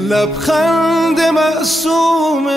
لبخند معصومت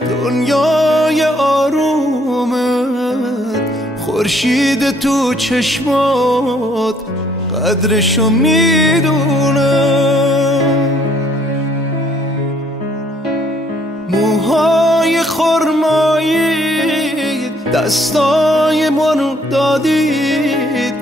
دنیای آرومت. خورشید تو چشمات قدرشو می‌دونم موهای خرمایی دستای منو دادید.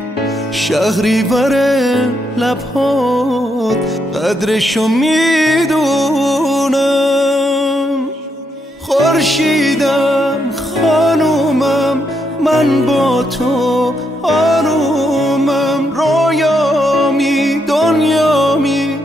شهریور لبهات قدرشو می‌دونم. خورشیدم خانومم من با تو آرومم. رویامی دنیامی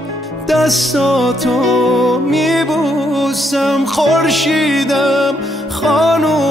دستاتو میبوسم. خورشیدم خانومم.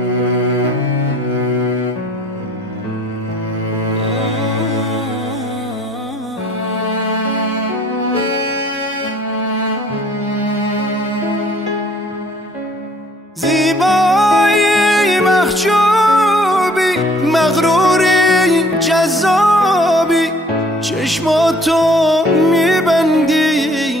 زیبایی محجوبی مغروری جذابی. چشماتو میبندی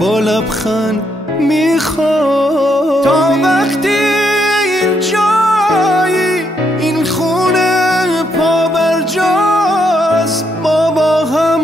با لبخند میخوابی. تا وقتی این جایی این خونه پا بر جاست ما با هم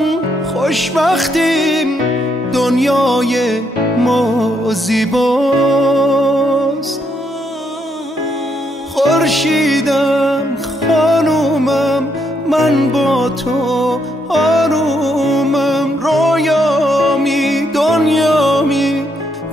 خوشبختیم دنیای ما زیباست تو آرومم رویامی دنیامی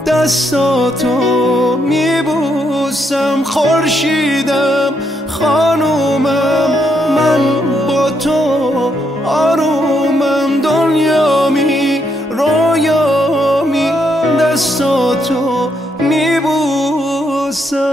دستاتو میبوسم خورشیدم خانومم. من با تو آرومم دنیامی رویامی دستاتو میبوسم.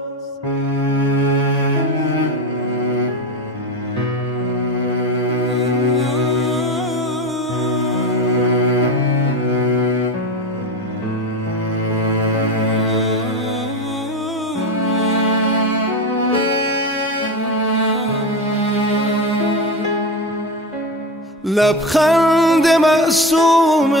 لبخند معصومت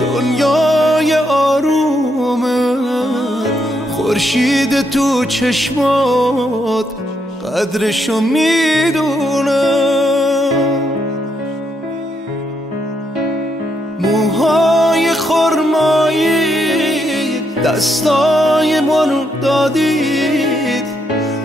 دنیای آرومت خورشید تو چشمات قدرشو می‌دونم موهای خرمایی دستای منو دادید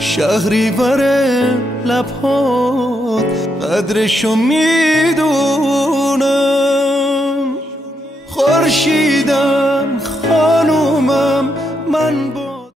شهریور لبهات قدرشو می‌دونم.